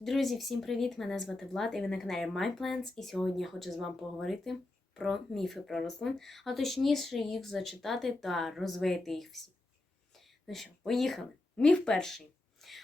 Друзі, всім привіт! Мене звати Влад і ви на каналі MyPlants. І сьогодні я хочу з вами поговорити про міфи про рослин, а точніше їх зачитати та розвеяти їх всі. Ну що, поїхали. Міф перший.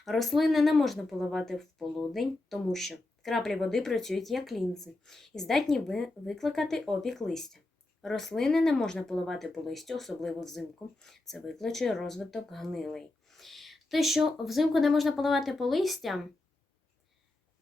Рослини не можна поливати в полудень, тому що краплі води працюють як лінзи і здатні викликати опік листя. Рослини не можна поливати по листю, особливо взимку. Це викличе розвиток гнилий. Те, що взимку не можна поливати по листям,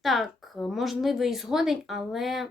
так, можливо, і згоден, але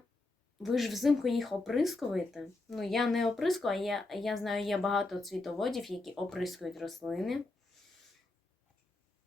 ви ж взимку їх оприскуєте. Ну, я не оприскую, а я, я знаю, є багато цвітоводів, які оприскують рослини.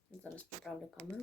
Зараз поправлю камеру.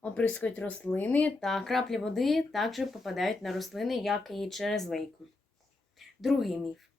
Оприскують рослини та краплі води також попадають на рослини, як і через лейку. Другий міф.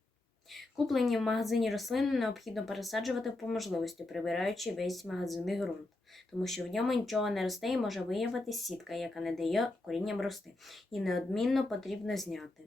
Куплені в магазині рослини необхідно пересаджувати по можливості, прибираючи весь магазинний ґрунт тому що в ньому нічого не росте і може виявитись сітка, яка не дає корінням рости, і неодмінно потрібно зняти.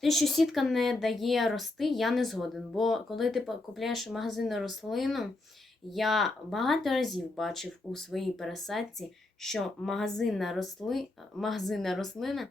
Те, що сітка не дає рости, я не згоден, бо коли ти купляєш в магазині рослину, я багато разів бачив у своїй пересадці, що магазинна, росли... магазинна рослина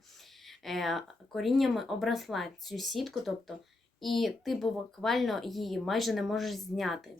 е, коріннями обросла цю сітку, тобто, і ти буквально її майже не можеш зняти.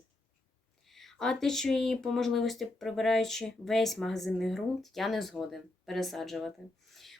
А те, що її по можливості прибираючи весь магазинний ґрунт, я не згоден пересаджувати.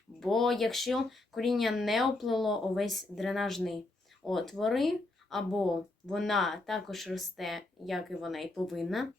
Бо якщо коріння не оплило увесь дренажний отвори, або вона також росте, як і вона і повинна,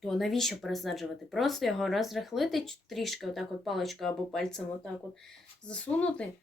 то навіщо пересаджувати? Просто його розрихлити трішки, отак от паличкою або пальцем отак от засунути,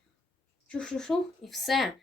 чух-шух-шух, і все.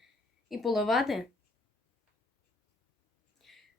І поливати.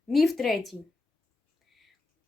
Міф третій.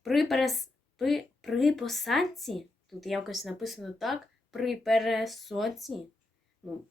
При, перес... при... при посадці, тут якось написано так, при пересоці, ну,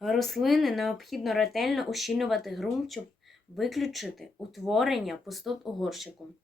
рослини необхідно ретельно ущільнювати ґрунт, щоб виключити утворення пустот у горщику.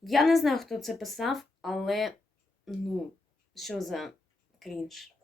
Я не знаю, хто це писав, але, ну, що за крінж.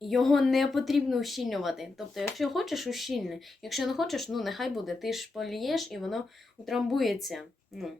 Його не потрібно ущільнювати. Тобто, якщо хочеш, ущільни. Якщо не хочеш, ну нехай буде. Ти ж полієш і воно утрамбується. Ну.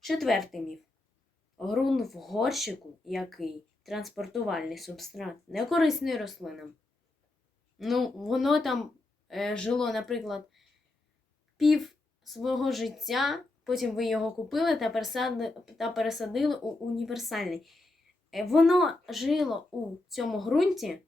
Четвертий міф. Грунт в горщику, який транспортувальний субстрат, не корисний рослинам. Ну, воно там е, жило, наприклад, пів свого життя, потім ви його купили та пересадили, та пересадили у універсальний. Е, Воно жило у цьому ґрунті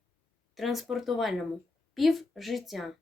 транспортувальному пів життя.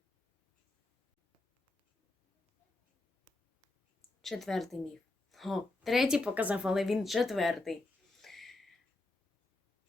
Четвертий міф. О, третій показав, але він четвертий.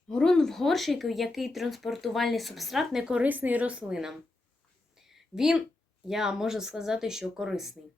Ґрунт в горщику, який транспортувальний субстрат, не корисний рослинам. Він, я можу сказати, що корисний.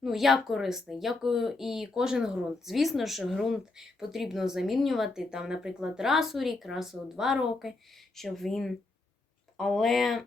Ну, як корисний, як і кожен ґрунт. Звісно ж, ґрунт потрібно замінювати, там, наприклад, раз у рік, раз у два роки, щоб він. Але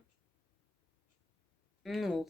ну,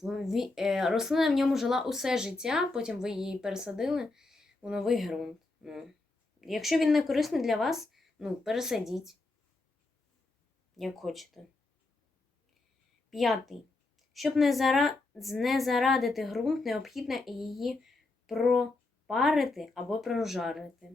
е, рослина в ньому жила усе життя, потім ви її пересадили у новий ґрунт. Ну, якщо він не корисний для вас, ну, пересадіть, як хочете. П'ятий. Щоб не, зара... не зарадити ґрунт, необхідно її пропарити або прожарити.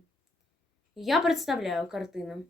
Я представляю картину.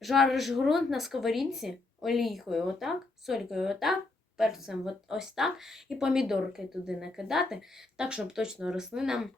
Жариш ґрунт на сковорідці олійкою отак, солькою отак, перцем от ось так, і помідорки туди накидати, так, щоб точно рослинам.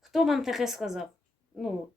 Хто вам таке сказав? Ну,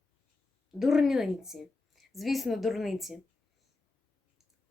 дурниці. Звісно, дурниці.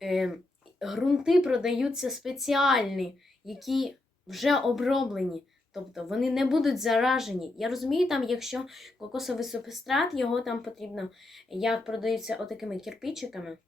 Е, Грунти продаються спеціальні, які вже оброблені. Тобто вони не будуть заражені. Я розумію, там, якщо кокосовий субстрат, його там потрібно, як продаються отакими кирпичиками.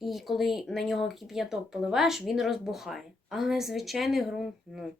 І коли на нього кип'яток поливаєш, він розбухає. Але звичайний ґрунт, ну,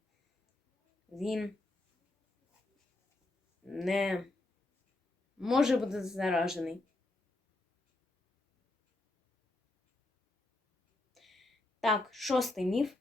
він не може бути заражений. Так, шостий міф.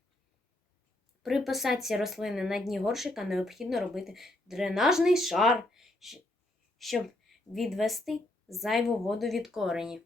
При посадці рослини на дні горшика необхідно робити дренажний шар, щоб відвести зайву воду від коренів.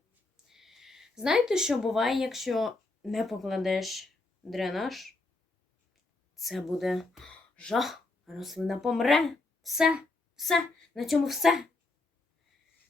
Знаєте, що буває, якщо не покладеш дренаж? Це буде жах. рослина помре. Все, все, на цьому все.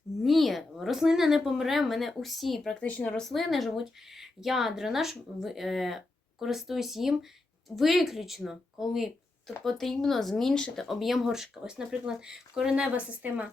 Ні, рослина не помре. В мене усі практично рослини живуть. Я дренаж е, користуюсь їм виключно, коли потрібно зменшити об'єм горшка. Ось, наприклад, коренева система.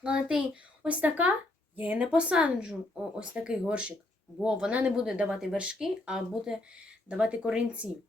Коли ти ось така, я її не посаджу ось такий горщик, бо вона не буде давати вершки, а буде давати корінці.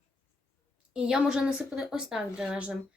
І я можу насипати ось так дренажним,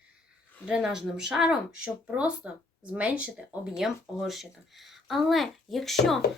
дренажним шаром, щоб просто зменшити об'єм горщика. Але якщо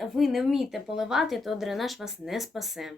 ви не вмієте поливати, то дренаж вас не спасе.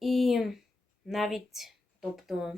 І навіть, тобто,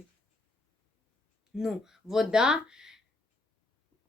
ну, вода,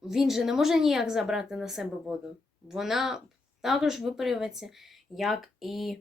він же не може ніяк забрати на себе воду. Вона також випарюється, як і.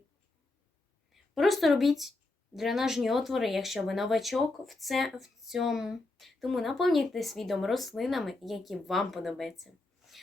Просто робіть дренажні отвори, якщо ви новачок в, це, в цьому. Тому наповнюйте свій дом рослинами, які вам подобаються.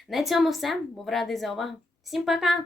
На цьому все. Був радий за увагу. Всім пока!